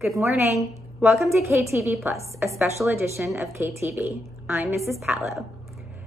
Good morning. Welcome to KTV Plus, a special edition of KTV. I'm Mrs. Palo.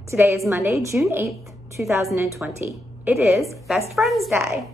Today is Monday, June 8th, 2020. It is Best Friends Day.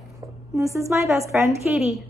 This is my best friend, Katie.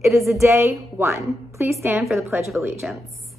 It is a day one. Please stand for the Pledge of Allegiance.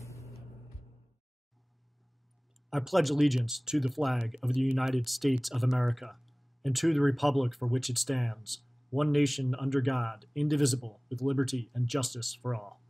I pledge allegiance to the flag of the United States of America and to the republic for which it stands, one nation under God, indivisible, with liberty and justice for all.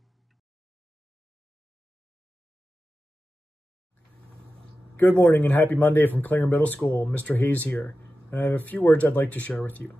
Good morning and happy Monday from Klinger Middle School. Mr. Hayes here, and I have a few words I'd like to share with you.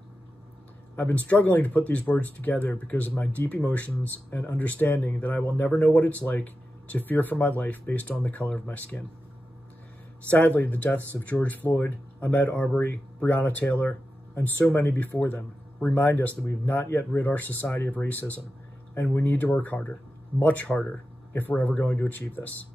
I've been struggling to put these words together because of my deep emotions and understanding that I will never know what it's like to fear for my life based on the color of my skin. Sadly, the deaths of George Floyd, Ahmaud Arbery, Breonna Taylor, and so many before them remind us that we've not yet rid our society of racism, and we need to work harder, much harder, if we're ever going to achieve this.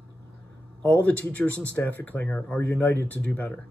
All the teachers and staff at Klinger are united to do better.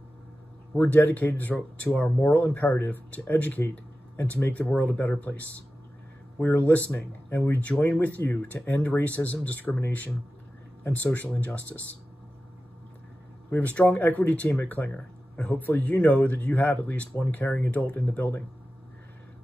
We're dedicated to our moral imperative to educate and to make the world a better place. We are listening and we join with you to end racism, discrimination, and social injustice. We have a strong equity team at Klinger, and hopefully you know that you have at least one caring adult in the building.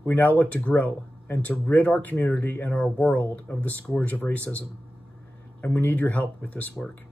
We now look to grow and to rid our community and our world of the scourge of racism. And we need your help with this work.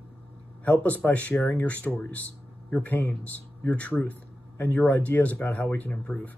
Help us by sharing your stories, your pains, your truth, and your ideas about how we can improve.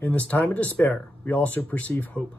In this time of despair, we also perceive hope.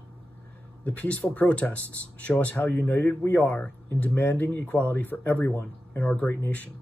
The peaceful protests show us how united we are in demanding equality for everyone in our great nation.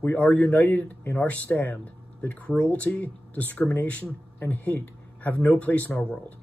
We are united in our stand that cruelty, discrimination, and hate have no place in our world.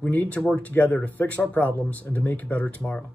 We need to work together to fix our problems and to make a better tomorrow.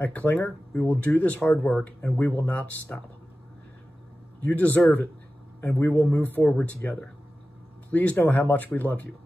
At Klinger, we will do this hard work and we will not stop. You deserve it, and we will move forward together. Please know how much we love you,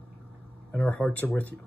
and our hearts are with you.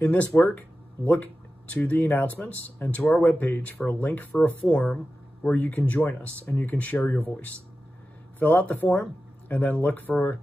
In this work, look to the announcements and to our webpage for a link for a form where you can join us and you can share your voice. Fill out the form and then look for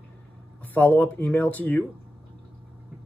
a follow-up email to you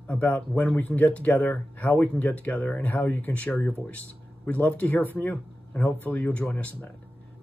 about when we can get together, how we can get together, and how you can share your voice. We'd love to hear from you, and hopefully you'll join us in that.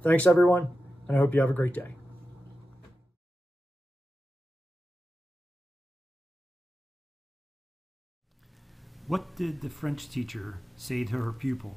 Thanks, everyone, and I hope you have a great day. What did the French teacher say to her pupil?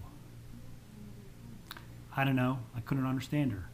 I don't know. I couldn't understand her.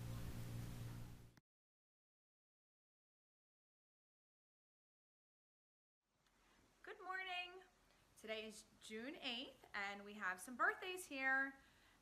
June 8th and we have some birthdays here.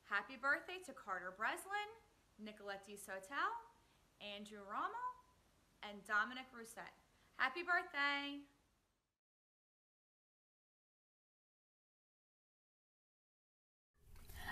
Happy birthday to Carter Breslin, Nicolette D. Sotel, Andrew Rommel, and Dominic Rousset. Happy birthday!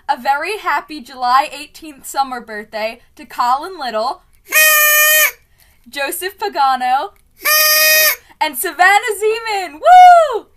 A very happy July 18th summer birthday to Colin Little, Joseph Pagano, and Savannah Zeman. Woo!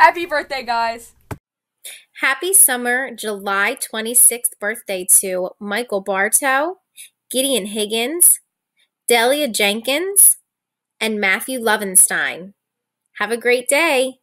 Happy birthday, guys. Happy summer July 26th birthday to Michael Bartow, Gideon Higgins, Delia Jenkins, and Matthew Lovenstein. Have a great day.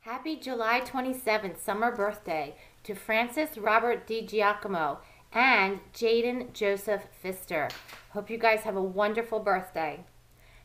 Happy July 27th summer birthday to Francis Robert DiGiacomo and Jaden Joseph Pfister. Hope you guys have a wonderful birthday.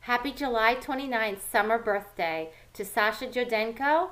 Happy July 29th summer birthday to Sasha Jodenko,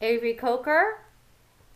Avery Coker,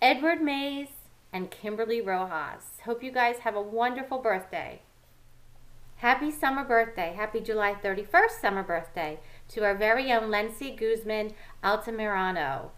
Edward Mays, and Kimberly Rojas. Hope you guys have a wonderful birthday. Happy summer birthday. Happy July 31st summer birthday to our very own Lency Guzman Altamirano.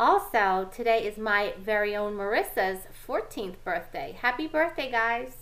Also, today is my very own Marissa's 14th birthday. Happy birthday, guys!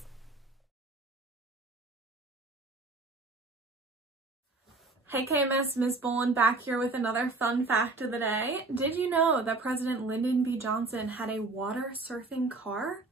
Hey KMS, Miss Bolin back here with another fun fact of the day. Did you know that President Lyndon B. Johnson had a water surfing car?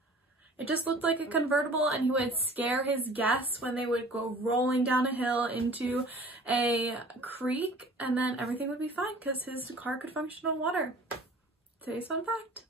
It just looked like a convertible and he would scare his guests when they would go rolling down a hill into a creek and then everything would be fine because his car could function on water. Today's fun fact.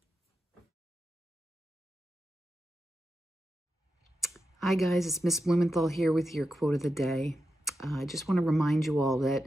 Hi guys, it's Miss Blumenthal here with your quote of the day. Uh, I just want to remind you all that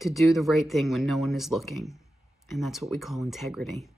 to do the right thing when no one is looking. And that's what we call integrity.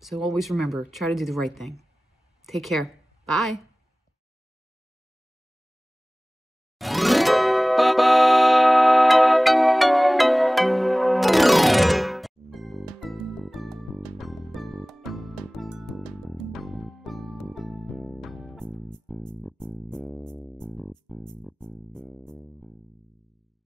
So always remember, try to do the right thing. Take care. Bye.